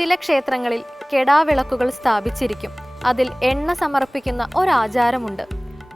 ചില ക്ഷേത്രങ്ങളിൽ കെടാവിളക്കുകൾ സ്ഥാപിച്ചിരിക്കും. അതിൽ എണ്ണ സമർപ്പിക്കുന്ന ഒരാചാരമുണ്ട്.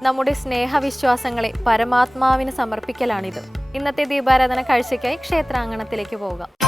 നമ്മുടെ സ്നേഹവിശ്വാസങ്ങളെ പരമാത്മാവിന് സമർപ്പിക്കലാണിത്. ഇന്നത്തെ ദീപാരാധന കാഴ്ചയ്ക്കായി ക്ഷേത്രാങ്കണത്തിലേക്ക് പോകാം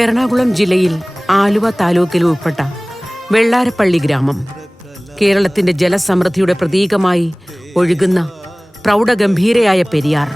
എറണാകുളം ജില്ലയിൽ ആലുവ താലൂക്കിൽ ഉൾപ്പെട്ട വെള്ളാരപ്പള്ളി ഗ്രാമം. കേരളത്തിന്റെ ജലസമൃദ്ധിയുടെ പ്രതീകമായി ഒഴുകുന്ന പ്രൗഢഗംഭീരയായ പെരിയാർ.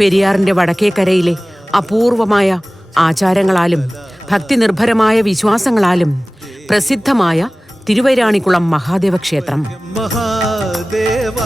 പെരിയാറിന്റെ വടക്കേക്കരയിലെ അപൂർവമായ ആചാരങ്ങളാലും ഭക്തിനിർഭരമായ വിശ്വാസങ്ങളാലും പ്രസിദ്ധമായ തിരുവൈരാണിക്കുളം മഹാദേവ ക്ഷേത്രം. മഹാദേവ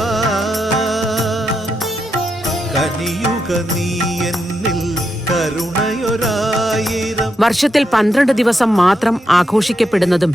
നീ. വർഷത്തിൽ പന്ത്രണ്ട് ദിവസം മാത്രം ആഘോഷിക്കപ്പെടുന്നതും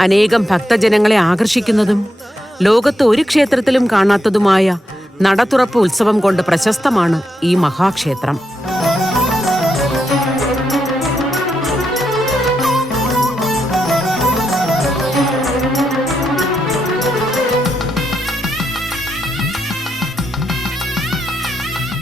അനേകം ഭക്തജനങ്ങളെ ആകർഷിക്കുന്നതും ലോകത്ത് ഒരു ക്ഷേത്രത്തിലും കാണാത്തതുമായ നടതുറപ്പ് ഉത്സവം കൊണ്ട് പ്രശസ്തമാണ് ഈ മഹാക്ഷേത്രം.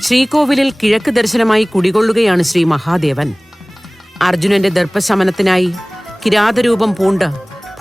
ശ്രീകോവിലിൽ കിഴക്ക് ദർശനമായി കുടികൊള്ളുകയാണ് ശ്രീ മഹാദേവൻ. അർജുനന്റെ ദർപ്പശമനത്തിനായി കിരാതരൂപം പൂണ്ട്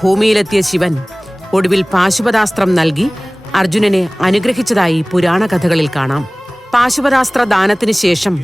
ഭൂമിയിലെത്തിയ ശിവൻ ഒടുവിൽ പാശുപതാസ്ത്രം നൽകി അർജുനനെ അനുഗ്രഹിച്ചതായി പുരാണ കഥകളിൽ കാണാം. പാശുപതാസ്ത്ര ദാനത്തിന് ശേഷം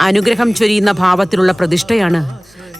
അനുഗ്രഹം ചൊരിയുന്ന ഭാവത്തിലുള്ള പ്രതിഷ്ഠയാണ്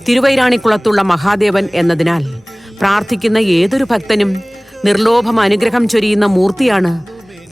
തിരുവൈരാണിക്കുളത്തുള്ള മഹാദേവൻ എന്നതിനാൽ പ്രാർത്ഥിക്കുന്ന ഏതൊരു ഭക്തനും നിർലോഭം അനുഗ്രഹം ചൊരിയുന്ന മൂർത്തിയാണ്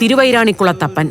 തിരുവൈരാണിക്കുളത്തപ്പൻ.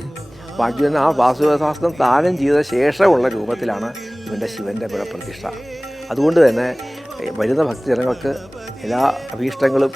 അർജുനൻ ആ വാസുദേവശാസ്ത്രം ദാനം ചെയ്ത ശേഷമുള്ള രൂപത്തിലാണ് ഇവന്റെ ശിവന്റെ പ്രതിഷ്ഠ അതുകൊണ്ട് തന്നെ വരുന്ന ഭക്തജനങ്ങൾക്ക് എല്ലാ അഭീഷ്ടങ്ങളും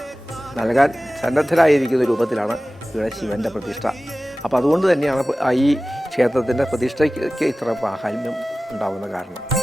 നൽകാൻ സന്നദ്ധരായിരിക്കുന്ന രൂപത്തിലാണ് ഇവിടെ ശിവന്റെ പ്രതിഷ്ഠ. അപ്പോൾ അതുകൊണ്ട് തന്നെയാണ് ഈ ക്ഷേത്രത്തിന്റെ പ്രതിഷ്ഠയ്ക്ക് ഇത്ര പ്രാധാന്യം ഉണ്ടാകുന്ന കാരണം.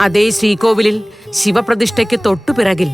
അതേ ശ്രീകോവിലിൽ ശിവപ്രതിഷ്ഠയ്ക്ക് തൊട്ടുപിറകിൽ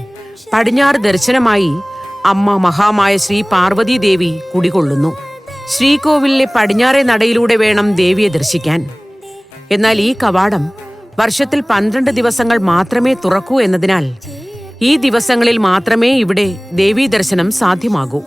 പടിഞ്ഞാറ് ദർശനമായി അമ്മ മഹാമായ ശ്രീ പാർവതി ദേവി കുടികൊള്ളുന്നു. ശ്രീകോവിലിലെ പടിഞ്ഞാറേ നടയിലൂടെ വേണം ദേവിയെ ദർശിക്കാൻ. എന്നാൽ ഈ കവാടം വർഷത്തിൽ പന്ത്രണ്ട് ദിവസങ്ങൾ മാത്രമേ തുറക്കൂ എന്നതിനാൽ ഈ ദിവസങ്ങളിൽ മാത്രമേ ഇവിടെ ദേവീ ദർശനം സാധ്യമാകൂ.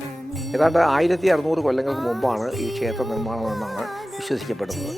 ഏതാണ്ട് ആയിരത്തി അറുന്നൂറ് കൊല്ലങ്ങൾക്ക് മുമ്പാണ് ഈ ക്ഷേത്ര നിർമ്മാണം എന്നാണ് വിശ്വസിക്കപ്പെടുന്നത്.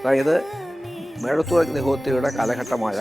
അതായത് മേഴത്തൂർ അഗ്നിഹോത്രിയുടെ കാലഘട്ടമായ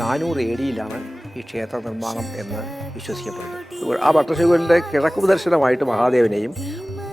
നാനൂറ് എ ഡിയിലാണ് ഈ ക്ഷേത്ര നിർമ്മാണം എന്ന് വിശ്വസിക്കപ്പെടുന്നത്. ആ ഭട്ടശിവന്റെ കിഴക്കു ദർശനമായിട്ട് മഹാദേവനെയും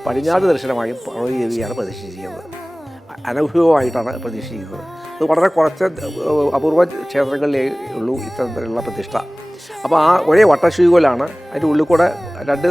പടിഞ്ഞാറ് ദർശനമായും പാർവതി ദേവിയാണ് പ്രതിഷ്ഠിച്ചിരിക്കുന്നത് അനുഭവമായിട്ടാണ് പ്രതിഷ്ഠിക്കുന്നത് അത് വളരെ കുറച്ച് അപൂർവ ക്ഷേത്രങ്ങളിലേ ഉള്ളൂ ഇത്തരത്തിലുള്ള പ്രതിഷ്ഠ. അപ്പോൾ ആ ഒരേ വട്ടശ്രീകോലാണ് അതിന്റെ ഉള്ളിൽ കൂടെ രണ്ട്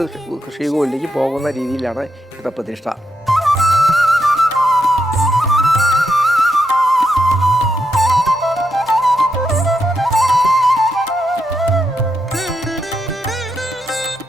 ശ്രീകോലിലേക്ക് പോകുന്ന രീതിയിലാണ് ഇത്തരം പ്രതിഷ്ഠ.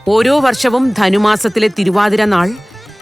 ഓരോ വർഷവും ധനുമാസത്തിലെ തിരുവാതിര നാൾ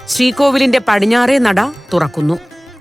ശ്രീകോവിലിന്റെ പടിഞ്ഞാറേ നട തുറക്കുന്നു.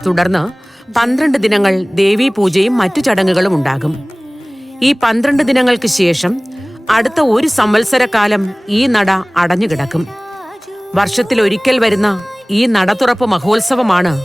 തുടർന്ന് പന്ത്രണ്ട് ദിനങ്ങൾ ദേവീ പൂജയും മറ്റു ചടങ്ങുകളും ഉണ്ടാകും. ഈ പന്ത്രണ്ട് ദിനങ്ങൾക്ക് ശേഷം അടുത്ത ഒരു സംവത്സരക്കാലം ഈ നട അടഞ്ഞുകിടക്കും വർഷത്തിൽ ഒരിക്കൽ വരുന്ന ഈ നട തുറപ്പ് മഹോത്സവമാണ്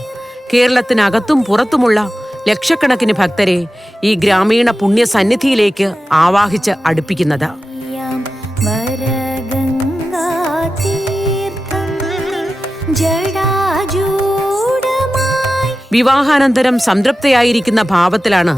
കേരളത്തിനകത്തും പുറത്തുമുള്ള ലക്ഷക്കണക്കിന് ഭക്തരെ ഈ ഗ്രാമീണ പുണ്യസന്നിധിയിലേക്ക് ആവാഹിച്ച് അടുപ്പിക്കുന്നത്. വിവാഹാനന്തരം സംതൃപ്തയായിരിക്കുന്ന ഭാവത്തിലാണ്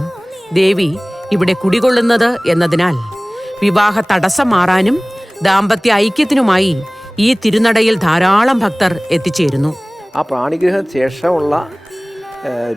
ദേവി ഇവിടെ കുടികൊള്ളുന്നത് എന്നതിനാൽ. വിവാഹ തടസ്സം മാറാനും ദാമ്പത്യ ഐക്യത്തിനുമായി ഈ തിരുനടയിൽ ധാരാളം ഭക്തർ എത്തിച്ചേരുന്നു. ആ പ്രാണിഗ്രഹത്തിന് ശേഷമുള്ള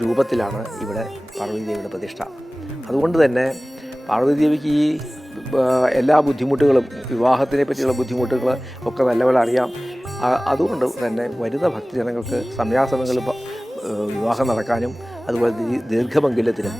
രൂപത്തിലാണ് ഇവിടെ പാർവതി ദേവിയുടെ പ്രതിഷ്ഠ. അതുകൊണ്ട് തന്നെ പാർവതി ദേവിക്ക് ഈ എല്ലാ ബുദ്ധിമുട്ടുകളും വിവാഹത്തിനെ പറ്റിയുള്ള ബുദ്ധിമുട്ടുകൾ ഒക്കെ നല്ലപോലെ അറിയാം. അതുകൊണ്ട് തന്നെ വരുന്ന ഭക്തജനങ്ങൾക്ക് സമയാസമയങ്ങളിൽ വിവാഹം നടക്കാനും അതുപോലെ ദീർഘമംഗല്യത്തിനും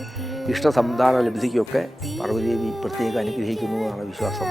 ഇഷ്ടസന്താന ലബ്ധിക്കുമൊക്കെ പാർവതീദേവി പ്രത്യേക അനുഗ്രഹിക്കുന്നു എന്നാണ് വിശ്വാസം.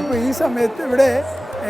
ഇപ്പോൾ ഈ സമയത്ത് ഇവിടെ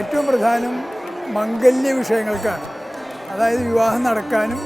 ഏറ്റവും പ്രധാനം മംഗല്യ വിഷയങ്ങൾക്കാണ്. അതായത് വിവാഹം നടക്കാനും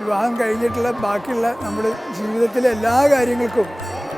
വിവാഹം കഴിഞ്ഞിട്ടുള്ള ബാക്കിയുള്ള നമ്മുടെ ജീവിതത്തിലെ എല്ലാ കാര്യങ്ങൾക്കും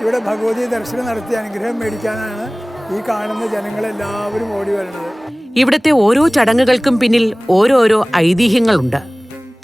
ഇവിടെ ഭഗവതി ദർശനം നടത്തി അനുഗ്രഹം മേടിക്കാനാണ് ഈ കാണുന്ന ജനങ്ങളെല്ലാവരും ഓടി വരുന്നത് ഇവിടുത്തെ ഓരോ ചടങ്ങുകൾക്കും പിന്നിൽ ഓരോരോ ഐതിഹ്യങ്ങളുണ്ട്.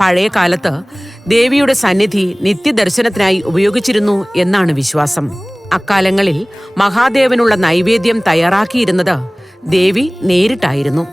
പഴയ കാലത്ത് ദേവിയുടെ സന്നിധി നിത്യദർശനത്തിനായി ഉപയോഗിച്ചിരുന്നു എന്നാണ് വിശ്വാസം. അക്കാലങ്ങളിൽ മഹാദേവനുള്ള നൈവേദ്യം തയ്യാറാക്കിയിരുന്നത് ദേവി നേരിട്ടായിരുന്നു.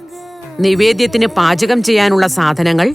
നിവേദ്യത്തിന് പാചകം ചെയ്യാനുള്ള സാധനങ്ങൾ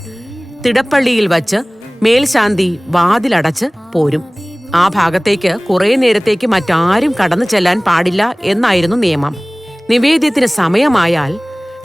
തിടപ്പള്ളിയിൽ വച്ച് മേൽശാന്തി വാതിലടച്ച് പോരും. ആ ഭാഗത്തേക്ക് കുറെ നേരത്തേക്ക് മറ്റാരും കടന്നു ചെല്ലാൻ പാടില്ല എന്നായിരുന്നു നിയമം. നിവേദ്യത്തിന് സമയമായാൽ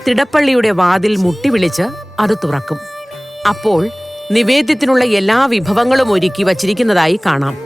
തിടപ്പള്ളിയുടെ വാതിൽ മുട്ടിവിളിച്ച് അത് തുറക്കും. അപ്പോൾ നിവേദ്യത്തിനുള്ള എല്ലാ വിഭവങ്ങളും ഒരുക്കി വച്ചിരിക്കുന്നതായി കാണാം.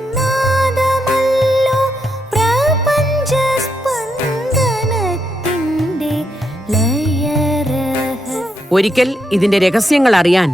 ഒരിക്കൽ ഇതിന്റെ രഹസ്യങ്ങൾ അറിയാൻ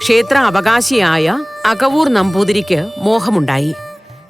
ക്ഷേത്ര അവകാശിയായ അകവൂർ നമ്പൂതിരിക്ക് മോഹമുണ്ടായി.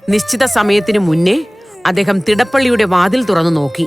നിശ്ചിത സമയത്തിനു മുന്നേ അദ്ദേഹം തിടപ്പള്ളിയുടെ വാതിൽ തുറന്നു നോക്കി.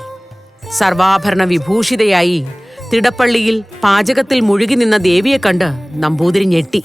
സർവാഭരണ വിഭൂഷിതയായി തിടപ്പള്ളിയിൽ പാചകത്തിൽ മുഴുകി നിന്ന ദേവിയെ കണ്ട് നമ്പൂതിരി ഞെട്ടി.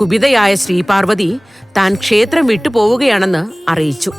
കുപിതയായ ശ്രീപാർവതി താൻ ക്ഷേത്രം വിട്ടുപോവുകയാണെന്ന് അറിയിച്ചു.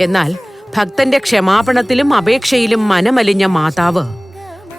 എന്നാൽ ഭക്തന്റെ ക്ഷമാപണത്തിലും അപേക്ഷയിലും മനമലിഞ്ഞ മാതാവ്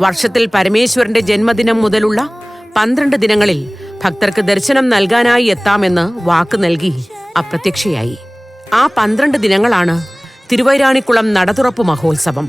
വർഷത്തിൽ പരമേശ്വരന്റെ ജന്മദിനം മുതലുള്ള പന്ത്രണ്ട് ദിനങ്ങളിൽ ഭക്തർക്ക് ദർശനം നൽകാനായി എത്താമെന്ന് വാക്ക് നൽകി അപ്രത്യക്ഷയായി. ആ പന്ത്രണ്ട് ദിനങ്ങളാണ് തിരുവൈരാണിക്കുളം നടതുറപ്പ് മഹോത്സവം.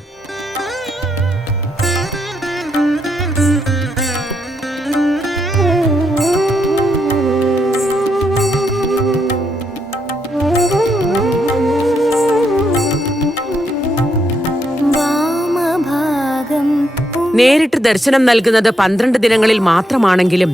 നേരിട്ട് ദർശനം നൽകുന്നത് പന്ത്രണ്ട് ദിനങ്ങളിൽ മാത്രമാണെങ്കിലും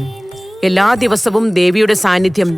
എല്ലാ ദിവസവും ദേവിയുടെ സാന്നിധ്യം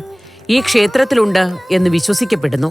ഈ ക്ഷേത്രത്തിലുണ്ട് എന്ന് വിശ്വസിക്കപ്പെടുന്നു.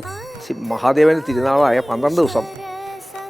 മഹാദേവന് തിരുനാളായ പന്ത്രണ്ട് ദിവസം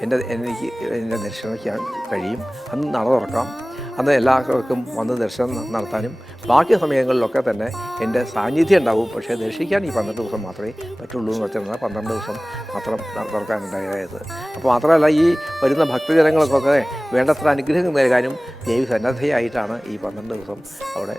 എന്റെ എനിക്ക് എന്റെ ദർശനിക്കാൻ കഴിയും. അന്ന് നട തുറക്കാം. അന്ന് എല്ലാവർക്കും വന്ന് ദർശനം നടത്താനും ബാക്കി സമയങ്ങളിലൊക്കെ തന്നെ എന്റെ സാന്നിധ്യം ഉണ്ടാവും. പക്ഷേ ദർശിക്കാൻ ഈ പന്ത്രണ്ട് ദിവസം മാത്രമേ പറ്റുള്ളൂ എന്ന് വെച്ചാൽ പന്ത്രണ്ട് ദിവസം മാത്രം തുറക്കാനുണ്ടായത്. അപ്പോൾ മാത്രമല്ല ഈ വരുന്ന ഭക്തജനങ്ങൾക്കൊക്കെ വേണ്ടത്ര അനുഗ്രഹം നൽകാനും ദേവി സന്നദ്ധയായിട്ടാണ് ഈ പന്ത്രണ്ട് ദിവസം അവിടെ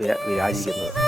വിരാ- വിരാജിക്കുന്നത്.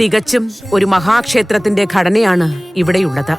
തികച്ചും ഒരു മഹാക്ഷേത്രത്തിന്റെ ഘടനയാണ് ഇവിടെയുള്ളത്.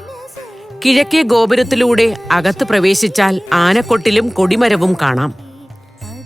കിഴക്കേ ഗോപുരത്തിലൂടെ അകത്ത് പ്രവേശിച്ചാൽ ആനക്കൊട്ടിലും കൊടിമരവും കാണാം.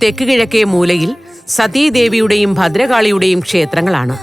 തെക്ക് കിഴക്കേ മൂലയിൽ സതീദേവിയുടെയും ഭദ്രകാളിയുടെയും ക്ഷേത്രങ്ങളാണ്.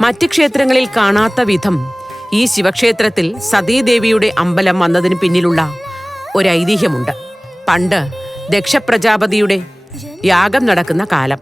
മറ്റ് ക്ഷേത്രങ്ങളിൽ കാണാത്ത വിധം ഈ ശിവക്ഷേത്രത്തിൽ സതീദേവിയുടെ അമ്പലം വന്നതിന് പിന്നിലുള്ള ഒരു ഐതിഹ്യമുണ്ട് പണ്ട് ദക്ഷപ്രജാപതിയുടെ യാഗം നടക്കുന്ന കാലം.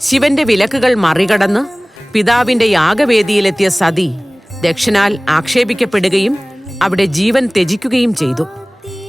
ശിവന്റെ വിലക്കുകൾ മറികടന്ന് പിതാവിന്റെ യാഗവേദിയിലെത്തിയ സതി ദക്ഷനാൽ ആക്ഷേപിക്കപ്പെടുകയും അവിടെ ജീവൻ ത്യജിക്കുകയും ചെയ്തു.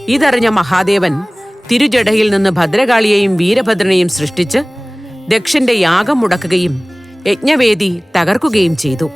ഇതറിഞ്ഞ മഹാദേവൻ തിരുജടയിൽ നിന്ന് ഭദ്രകാളിയെയും വീരഭദ്രനെയും സൃഷ്ടിച്ച് ദക്ഷന്റെ യാഗം മുടക്കുകയും യജ്ഞവേദി തകർക്കുകയും ചെയ്തു.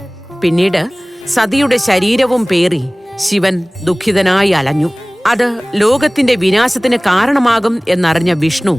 പിന്നീട് സതിയുടെ ശരീരവും പേറി ശിവൻ ദുഃഖിതനായി അലഞ്ഞു. അത് ലോകത്തിന്റെ വിനാശത്തിന് കാരണമാകും എന്നറിഞ്ഞ വിഷ്ണു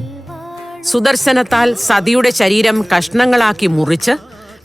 സുദർശനത്താൽ സതിയുടെ ശരീരം കഷ്ണങ്ങളാക്കി മുറിച്ച്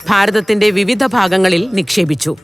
ഭാരതത്തിന്റെ വിവിധ ഭാഗങ്ങളിൽ നിക്ഷേപിച്ചു.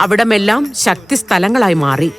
അവിടമെല്ലാം ശക്തി സ്ഥലങ്ങളായി മാറി.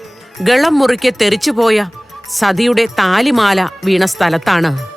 ഗളം മുറിക്കെ തെറിച്ചുപോയ സതിയുടെ താലിമാല വീണ സ്ഥലത്താണ്.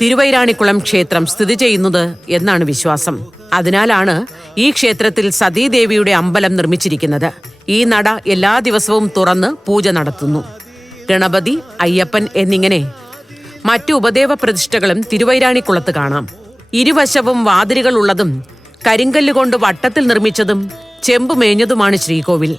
തിരുവൈരാണിക്കുളം ക്ഷേത്രം സ്ഥിതി ചെയ്യുന്നത് എന്നാണ് വിശ്വാസം. അതിനാലാണ് ഈ ക്ഷേത്രത്തിൽ സതീദേവിയുടെ അമ്പലം നിർമ്മിച്ചിരിക്കുന്നത്. ഈ നട എല്ലാ ദിവസവും തുറന്ന് പൂജ നടത്തുന്നു. ഗണപതി അയ്യപ്പൻ എന്നിങ്ങനെ മറ്റു ഉപദേവ പ്രതിഷ്ഠകളും തിരുവൈരാണിക്കുളത്ത് കാണാം. ഇരുവശവും വാതിലുകളുള്ളതും കരിങ്കല്ല് കൊണ്ട് വട്ടത്തിൽ നിർമ്മിച്ചതും ചെമ്പ് മേഞ്ഞതുമാണ് ശ്രീകോവിൽ.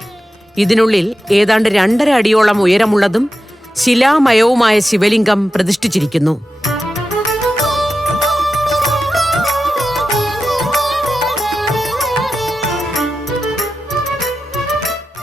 ഇതിനുള്ളിൽ ഏതാണ്ട് രണ്ടര അടിയോളം ഉയരമുള്ളതും ശിലാമയവുമായ ശിവലിംഗം പ്രതിഷ്ഠിച്ചിരിക്കുന്നു.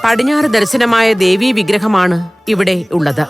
പടിഞ്ഞാറ് ദർശനമായ ദേവീ വിഗ്രഹമാണ് ഇവിടെ ഉള്ളത്.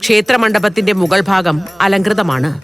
ക്ഷേത്രമണ്ഡപത്തിന്റെ മുകൾ ഭാഗം അലങ്കൃതമാണ്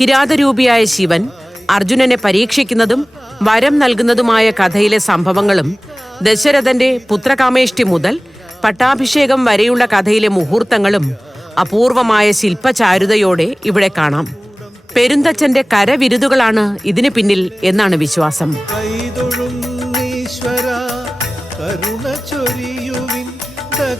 കിരാതരൂപിയായ ശിവൻ അർജുനനെ പരീക്ഷിക്കുന്നതും വരം നൽകുന്നതുമായ കഥയിലെ സംഭവങ്ങളും ദശരഥന്റെ പുത്രകാമേഷ്ടി മുതൽ പട്ടാഭിഷേകം വരെയുള്ള കഥയിലെ മുഹൂർത്തങ്ങളും അപൂർവമായ ശില്പചാരുതയോടെ ഇവിടെ കാണാം. പെരുന്തച്ഛന്റെ കരവിരുതുകളാണ് ഇതിന് പിന്നിൽ എന്നാണ് വിശ്വാസം.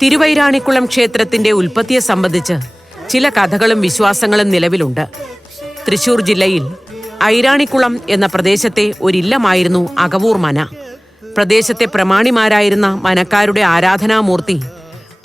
തിരുവൈരാണിക്കുളം ക്ഷേത്രത്തിന്റെ ഉൽപ്പത്തിയെ സംബന്ധിച്ച് ചില കഥകളും വിശ്വാസങ്ങളും നിലവിലുണ്ട്. തൃശൂർ ജില്ലയിൽ ഐരാണിക്കുളം എന്ന പ്രദേശത്തെ ഒരില്ലമായിരുന്നു അകവൂർ മന. പ്രദേശത്തെ പ്രമാണിമാരായിരുന്ന മനക്കാരുടെ ആരാധനാമൂർത്തി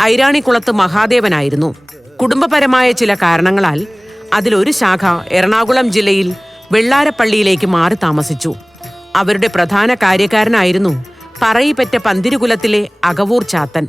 ഐരാണിക്കുളത്ത് മഹാദേവനായിരുന്നു. കുടുംബപരമായ ചില കാരണങ്ങളാൽ അതിലൊരു ശാഖ എറണാകുളം ജില്ലയിൽ വെള്ളാരപ്പള്ളിയിലേക്ക് മാറി താമസിച്ചു. അവരുടെ പ്രധാന കാര്യക്കാരനായിരുന്നു പറയിപ്പറ്റ പന്തിരുകുലത്തിലെ അകവൂർ ചാത്തൻ.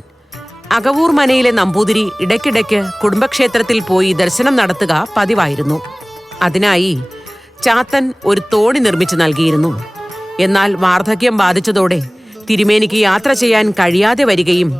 അകവൂർ മനയിലെ നമ്പൂതിരി ഇടയ്ക്കിടയ്ക്ക് കുടുംബക്ഷേത്രത്തിൽ പോയി ദർശനം നടത്തുക പതിവായിരുന്നു. അതിനായി ചാത്തൻ ഒരു തോണി നിർമ്മിച്ചു നൽകിയിരുന്നു. എന്നാൽ വാർദ്ധക്യം ബാധിച്ചതോടെ തിരുമേനിക്ക് യാത്ര ചെയ്യാൻ കഴിയാതെ വരികയും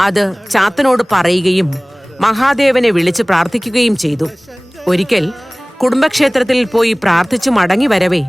അത് ചാത്തനോട് പറയുകയും മഹാദേവനെ വിളിച്ച് പ്രാർത്ഥിക്കുകയും ചെയ്തു. ഒരിക്കൽ കുടുംബക്ഷേത്രത്തിൽ പോയി പ്രാർത്ഥിച്ചു മടങ്ങി വരവേ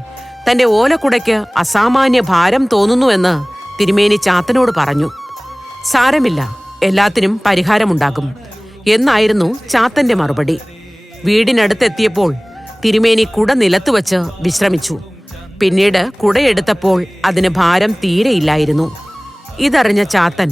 തന്റെ ഓലക്കുടയ്ക്ക് അസാമാന്യ ഭാരം തോന്നുന്നുവെന്ന് തിരുമേനി ചാത്തനോട് പറഞ്ഞു. സാരമില്ല. എല്ലാത്തിനും പരിഹാരമുണ്ടാകും. എന്നായിരുന്നു ചാത്തന്റെ മറുപടി. വീടിനടുത്തെത്തിയപ്പോൾ തിരുമേനി കുട നിലത്ത് നിലത്തുവച്ച് വിശ്രമിച്ചു. പിന്നീട് കുടയെടുത്തപ്പോൾ അതിന് ഭാരം തീരെയില്ലായിരുന്നു ഇതറിഞ്ഞ ചാത്തൻ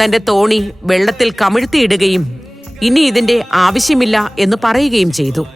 തന്റെ തോണി വെള്ളത്തിൽ കമിഴ്ത്തിയിടുകയും ഇനി ഇതിന്റെ ആവശ്യമില്ല എന്ന് പറയുകയും ചെയ്തു.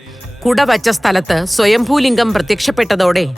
കുട വച്ച സ്ഥലത്ത് സ്വയംഭൂലിംഗം പ്രത്യക്ഷപ്പെട്ടതോടെ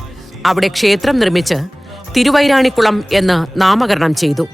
അവിടെ ക്ഷേത്രം നിർമ്മിച്ച് തിരുവൈരാണിക്കുളം എന്ന് നാമകരണം ചെയ്തു.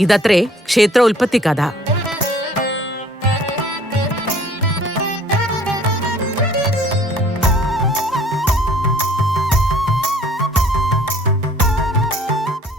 ഇതത്രേ ക്ഷേത്ര ഉൽപ്പത്തി കഥ.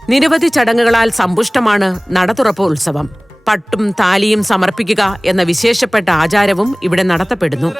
നിരവധി ചടങ്ങുകളാൽ സമ്പുഷ്ടമാണ് നടതുറപ്പ് ഉത്സവം. പട്ടും താലിയും സമർപ്പിക്കുക എന്ന വിശേഷപ്പെട്ട ആചാരവും ഇവിടെ നടത്തപ്പെടുന്നു.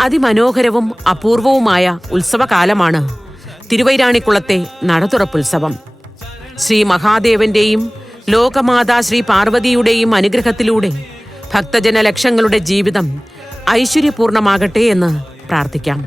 അതിമനോഹരവും അപൂർവവുമായ ഉത്സവകാലമാണ് തിരുവൈരാണിക്കുളത്തെ നടതുറപ്പുത്സവം. ശ്രീ മഹാദേവന്റെയും ലോകമാതാ ശ്രീ പാർവതിയുടെയും അനുഗ്രഹത്തിലൂടെ ഭക്തജന ലക്ഷങ്ങളുടെ ജീവിതം ഐശ്വര്യപൂർണമാകട്ടെ എന്ന് പ്രാർത്ഥിക്കാം.